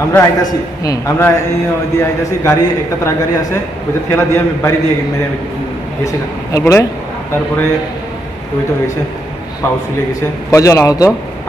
আমার আইতেছে। দিয়ে আইতাছি গাড়ি একটা ট্রাক গাড়ি আছে ওইটা ঠেলা দিয়ে আমি বাড়ি দিয়ে মেরে গেছি না তারপরে? তারপরে ওই তো গেছে পাউ ফুলে গেছে। কজন আহত?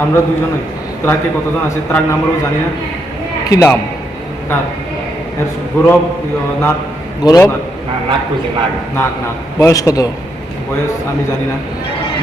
আমরা দুজনই। ট্রাকে কতজন আছে ট্রাক নাম্বারও জানি না। কি নাম? কার? এর গৌরব নাথ। গৌরব? নাক নাক বয়স কত? বয়স আমি জানি না।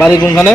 বাড়ি কোনখানে?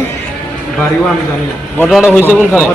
বাড়িও আমি জানি না। ঘটনাটা হয়েছে কোনখানে?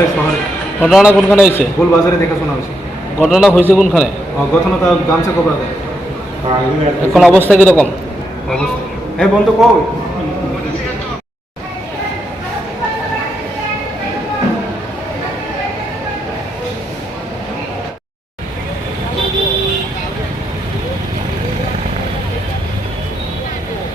ঘটনাটা কোনখানে হয়েছে? গোল বাজারে দেখাশোনা হয়েছে। ঘটনাটা হয়েছে কোনখানে? তো গামছা কবরা দেয় এখন অবস্থা কীরকম? অবস্থা। হ্যাঁ বন্ধু কও।